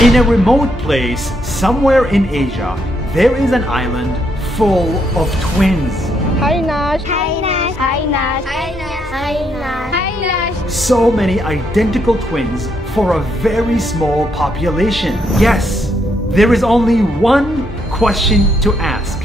In a remote place somewhere in Asia, there is an island full of twins. Hi, Nash. Hi, Nash. Hi, Nash. Hi, Nash. Hi, Nash. Hi, Nash. So many identical twins for a very small population. Yes, there is only one question to ask.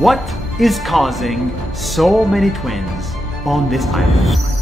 What is causing so many twins on this island?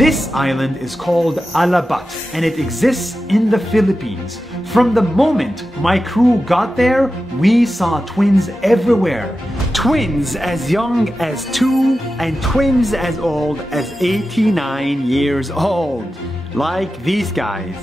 This island is called Alabat and it exists in the Philippines. From the moment my crew got there, we saw twins everywhere. Twins as young as two and twins as old as 89 years old. Like these guys.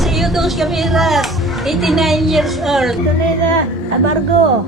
Si Yudos Camilas, 89 years old. Kanina, Amargo,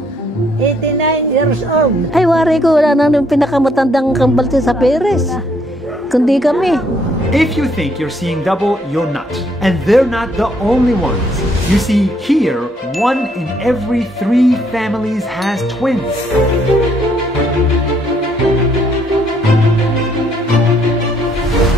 89 years old. Ay, wari ko, wala na yung pinakamatandang kambal sa Perez. If you think you're seeing double, you're not. And they're not the only ones. You see, here, one in every three families has twins.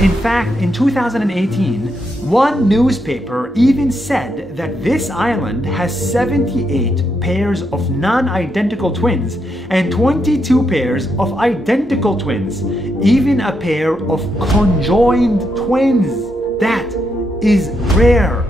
In fact, in 2018, one newspaper even said that this island has 78 pairs of non-identical twins and 22 pairs of identical twins, even a pair of conjoined twins. That is rare.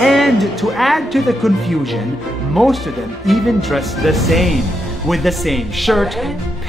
And to add to the confusion, most of them even dress the same, with the same shirt,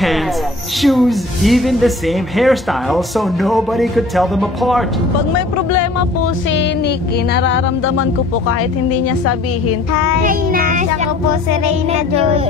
pants, shoes, even the same hairstyle, so nobody could tell them apart. Pag may problema po si Nikki, nararamdaman ko po kahit hindi niya sabihin. Hi, Nash. Ako po si Reyna Joy.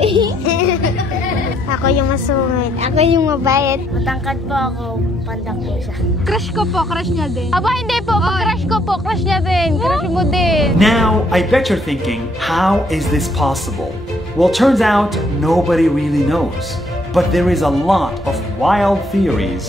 ako yung masungit. Ako yung mabait. Matangkad po ako. Pandak po siya. Crush ko po, crush niya din. Aba, hindi po. Pag crush ko po, crush niya din. Crush mo din. Now, I bet you're thinking, how is this possible? Well, turns out nobody really knows. But there is a lot of wild theories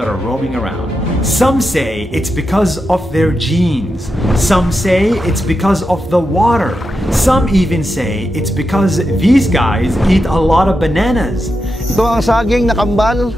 that are roaming around. Some say it's because of their genes. Some say it's because of the water. Some even say it's because these guys eat a lot of bananas. Ito ang saging na kambal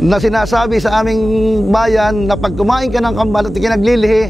na sinasabi sa aming bayan na pag kumain ka ng kambal at ikinaglilihi,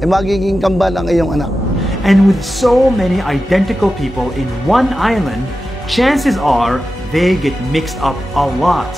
ay magiging kambal ang iyong anak. And with so many identical people in one island, chances are they get mixed up a lot.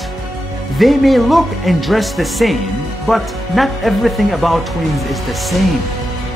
They may look and dress the same, but not everything about twins is the same.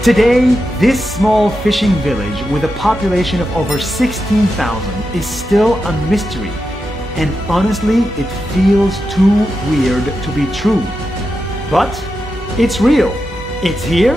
Today, this small fishing village with a population of over 16,000 is still a mystery. And honestly, it feels too weird to be true. But it's real. It's here,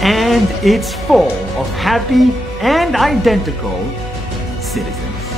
and it's full of happy and identical citizens.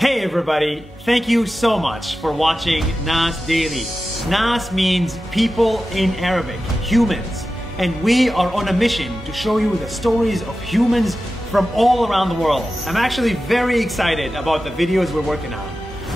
Hey everybody, thank you so much for watching Nas Daily. Nas means people in Arabic, humans. And we are on a mission to show you the stories of humans from all around the world. I'm actually very excited about the videos we're working on.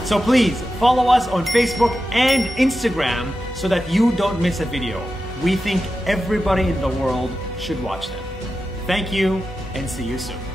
So please follow us on Facebook and Instagram so that you don't miss a video. We think everybody in the world should watch them. Thank you and see you soon.